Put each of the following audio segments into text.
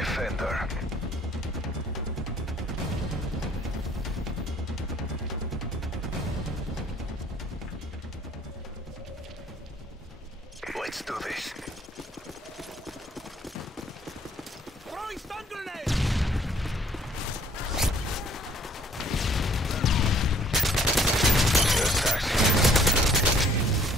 Defender.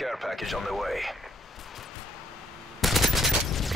Care package on the way.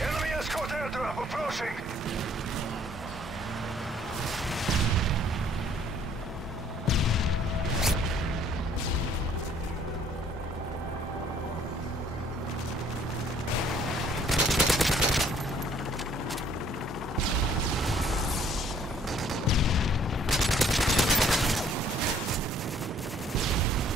Enemy escort airdrop approaching!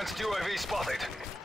Advanced UAV spotted.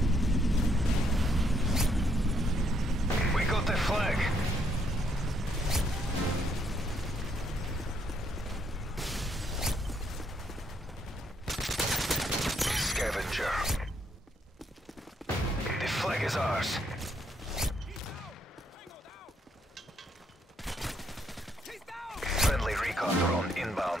Helicopter on inbound.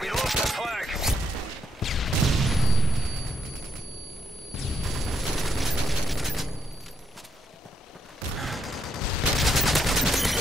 We lost the flag!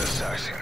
Assassin.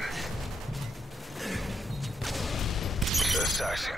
Assassin.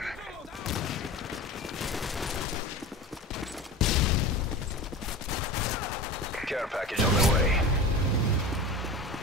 Care package on the way.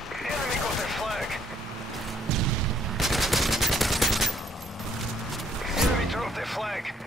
The enemy got their flag! flag.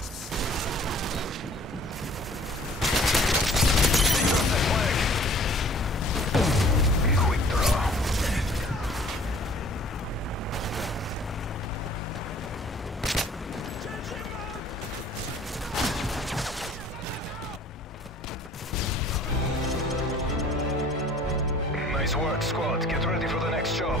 Work, squad. Get ready for the next job.